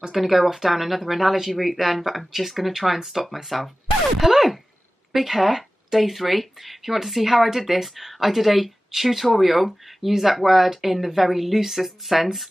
I was going to go off down another analogy route then, but I'm just going to try and stop myself. Hello, big hair, day three. If you want to see how I did this, I did a tutorial, use that word in the very loosest sense,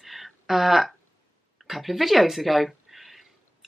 uh, a couple of videos ago.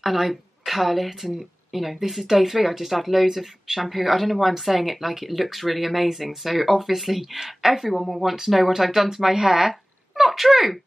And I curl it and you know, this is day three. I just add loads of shampoo. I don't know why I'm saying it like it looks really amazing. So obviously everyone will want to know what I've done to my hair. Not true.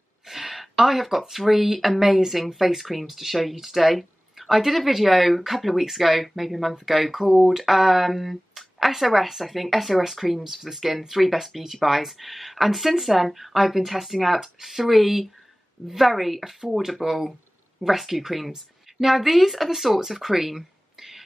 I have got three amazing face creams to show you today. I did a video a couple of weeks ago, maybe a month ago, called um, SOS, I think, SOS creams for the skin, three best beauty buys. And since then, I've been testing out three very affordable rescue creams. Now, these are the sorts of cream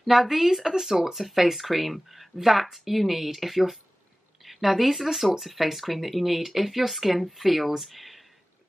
now these are the sorts of face cream that you need if you're now these are the sorts of face cream that you need if your skin feels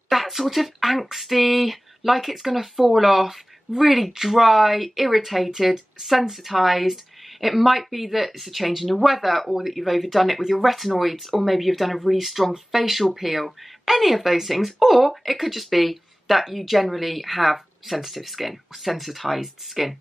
that sort of angsty, like it's going to fall off, really dry, irritated, sensitized. It might be that it's a change in the weather or that you've overdone it with your retinoids or maybe you've done a really strong facial peel. Any of those things. Or it could just be that you generally have sensitive skin or sensitized skin.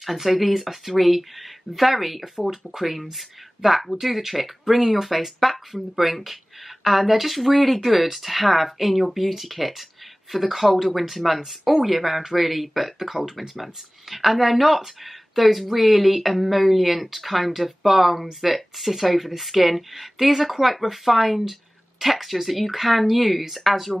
And so these are three very affordable creams that will do the trick, bringing your face back from the brink. And they're just really good to have in your beauty kit for the colder winter months, all year round really, but the colder winter months. And they're not those really emollient kind of balms that sit over the skin. These are quite refined textures that you can use as your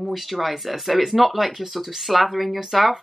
moisturiser. So it's not like you're sort of slathering yourself.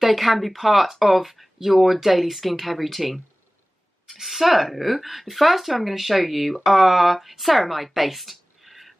They can be part of your daily skincare routine. So, the first two I'm going to show you are ceramide based.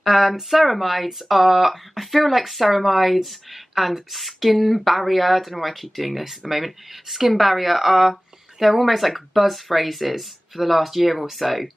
Um, ceramides are, I feel like ceramides and skin barrier, I don't know why I keep doing this at the moment, skin barrier are, they're almost like buzz phrases for the last year or so.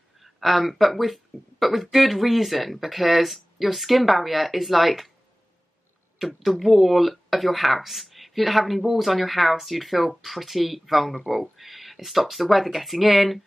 Um, but with but with good reason because your skin barrier is like the, the wall of your house. If you didn't have any walls on your house, you'd feel pretty vulnerable. It stops the weather getting in,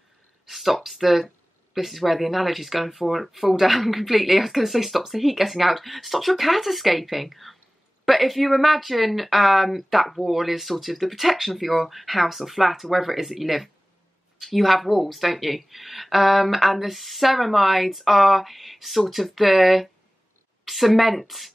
stops the this is where the analogy is going to fall, fall down completely. I was going to say stops the heat getting out, stops your cat escaping. But if you imagine um, that wall is sort of the protection for your house or flat or wherever it is that you live, you have walls, don't you? Um, and the ceramides are sort of the cement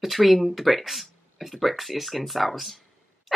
between the bricks of the bricks are your skin cells.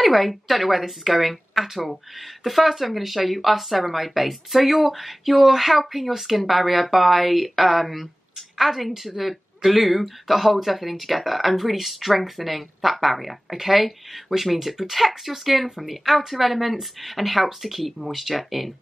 Anyway, don't know where this is going at all. The first two I'm going to show you are ceramide based. So you're you're helping your skin barrier by um, adding to the glue that holds everything together and really strengthening that barrier, okay? Which means it protects your skin from the outer elements and helps to keep moisture in.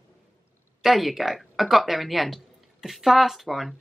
There you go. I got there in the end. The first one,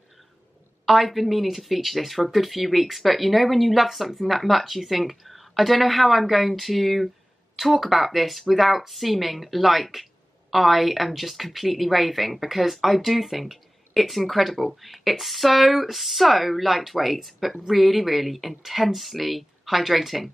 I've been meaning to feature this for a good few weeks, but you know when you love something that much, you think, I don't know how I'm going to talk about this without seeming like I am just completely raving because I do think it's incredible. It's so, so lightweight, but really, really intensely hydrating.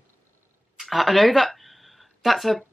Uh, I know that that's a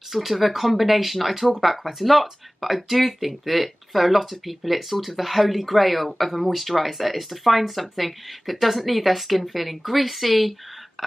sort of a combination I talk about quite a lot, but I do think that for a lot of people it's sort of the holy grail of a moisturiser is to find something that doesn't leave their skin feeling greasy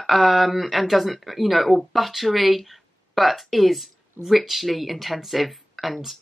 um, and doesn't, you know, or buttery, but is richly intensive and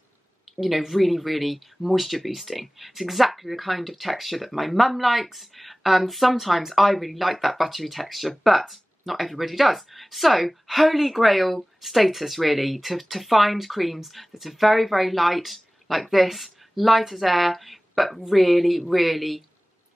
you know, really, really moisture boosting. It's exactly the kind of texture that my mum likes. Um, sometimes I really like that buttery texture, but not everybody does. So, holy grail status really, to, to find creams that are very, very light, like this, light as air, but really, really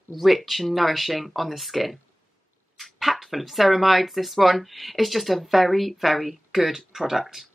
rich and nourishing on the skin packed full of ceramides, this one. is just a very, very good product.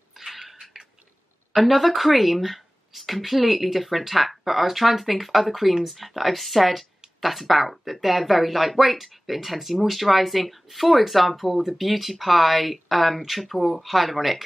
Another cream, it's completely different tack, but I was trying to think of other creams that I've said that about, that they're very lightweight but intensely moisturising. For example, the Beauty Pie um, Triple Hyaluronic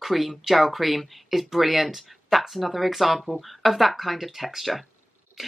Cream, gel cream, is brilliant. That's another example of that kind of texture.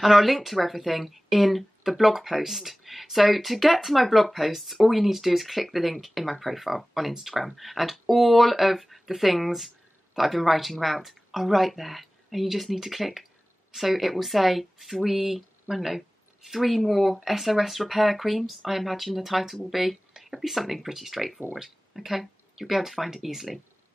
And I'll link to everything in the blog post. So to get to my blog posts, all you need to do is click the link in my profile on Instagram and all of the things that I've been writing about are right there and you just need to click. So it will say three, I don't know, three more SOS repair creams, I imagine the title will be. It'll be something pretty straightforward, okay? you'll be able to find it easily.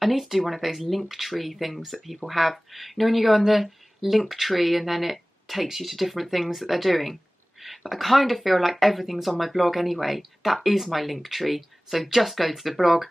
I need to do one of those link tree things that people have. You know when you go on the link tree and then it takes you to different things that they're doing. But I kind of feel like everything's on my blog anyway. That is my link tree. So just go to the blog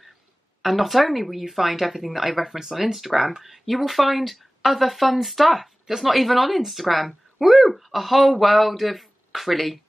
and not only will you find everything that I referenced on Instagram, you will find other fun stuff that's not even on Instagram. Woo! A whole world of Crilly.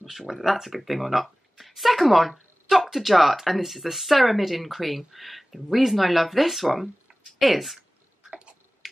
Not sure whether that's a good thing or not. Second one, Dr. Jart, and this is the Ceramidin cream. The reason I love this one is,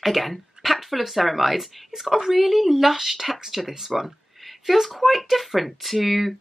again, full of ceramides. It's got a really lush texture, this one. feels quite different to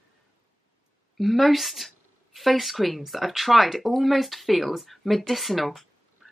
most face creams that I've tried. It almost feels medicinal,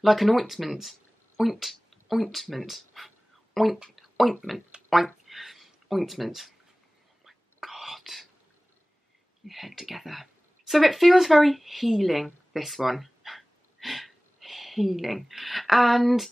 like an ointment. Oint, ointment. Oint, ointment. Oint, ointment. Oh my God. Your head together. So it feels very healing, this one. healing. And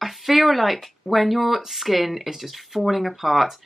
I feel like when your skin is just falling apart,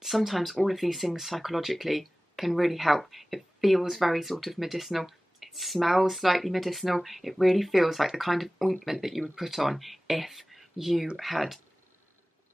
sometimes all of these things psychologically can really help. It feels very sort of medicinal. It smells slightly medicinal. It really feels like the kind of ointment that you would put on if you had,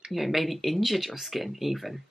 you know, maybe injured your skin even.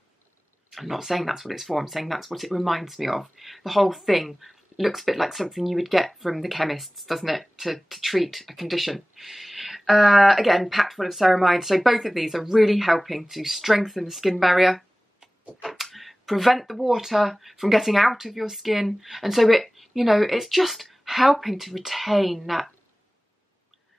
I'm not saying that's what it's for, I'm saying that's what it reminds me of. The whole thing looks a bit like something you would get from the chemists, doesn't it, to, to treat a condition. Uh, again, packed full of ceramide. So both of these are really helping to strengthen the skin barrier, prevent the water from getting out of your skin. And so it, you know, it's just helping to retain that,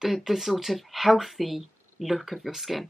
the, the sort of healthy look of your skin,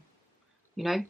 you know?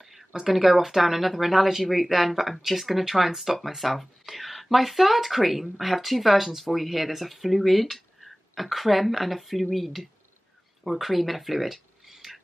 I was going to go off down another analogy route then, but I'm just going to try and stop myself. My third cream, I have two versions for you here. There's a fluid a creme and a fluid, or a cream and a fluid.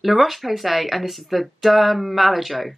La Roche-Posay, and this is the Dermallergo,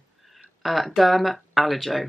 uh,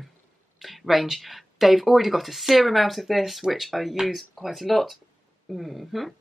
range. They've already got a serum out of this, which I use quite a lot. Mm -hmm.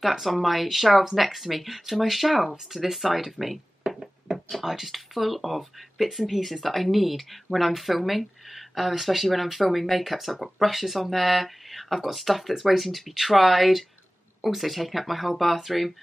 That's on my shelves next to me. So my shelves to this side of me are just full of bits and pieces that I need when I'm filming, um, especially when I'm filming makeup. So I've got brushes on there, I've got stuff that's waiting to be tried, also taking up my whole bathroom.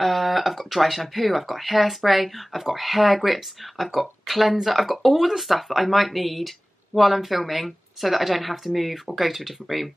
Uh, I've got dry shampoo, I've got hairspray, I've got hair grips, I've got cleanser, I've got all the stuff that I might need while I'm filming so that I don't have to move or go to a different room.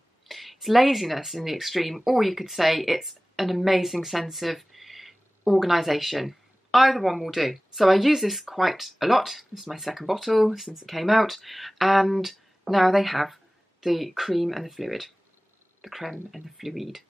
It's laziness in the extreme, or you could say it's an amazing sense of organisation. Either one will do. So I use this quite a lot. This is my second bottle since it came out. And now they have the cream and the fluid. The creme and the fluid.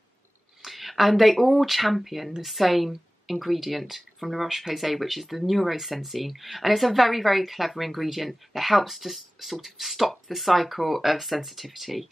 And they all champion the same ingredient from La Roche-Posay, which is the neurosensine. And it's a very, very clever ingredient that helps to sort of stop the cycle of sensitivity.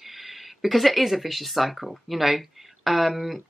Because it is a vicious cycle, you know. Um,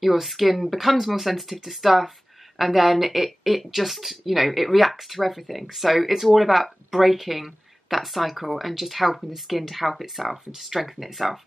your skin becomes more sensitive to stuff and then it, it just, you know, it reacts to everything. So it's all about breaking that cycle and just helping the skin to help itself and to strengthen itself.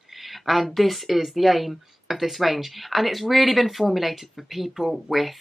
And this is the aim of this range. And it's really been formulated for people with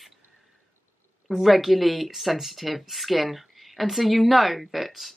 regularly sensitive skin. And so you know that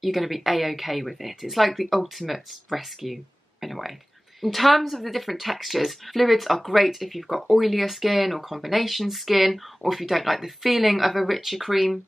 you're going to be a-okay with it. It's like the ultimate rescue in a way. In terms of the different textures, fluids are great if you've got oilier skin or combination skin, or if you don't like the feeling of a richer cream.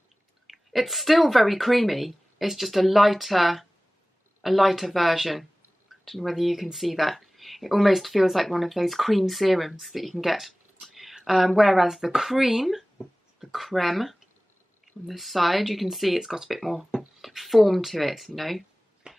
It's still very creamy, it's just a lighter, a lighter version. I don't know whether you can see that. It almost feels like one of those cream serums that you can get. Um, whereas the cream, the creme, on this side, you can see it's got a bit more form to it, you know.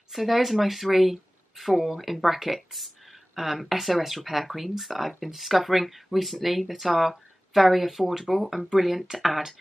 So those are my three, four in brackets, um, SOS repair creams that I've been discovering recently that are very affordable and brilliant to add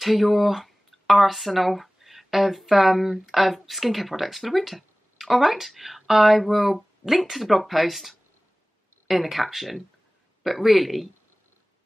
to your arsenal of, um, of skincare products for the winter. All right, I will link to the blog post in the caption, but really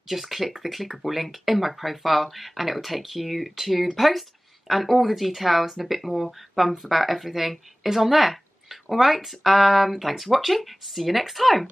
just click the clickable link in my profile and it will take you to the post and all the details and a bit more bump about everything is on there. All right, um, thanks for watching. See you next time.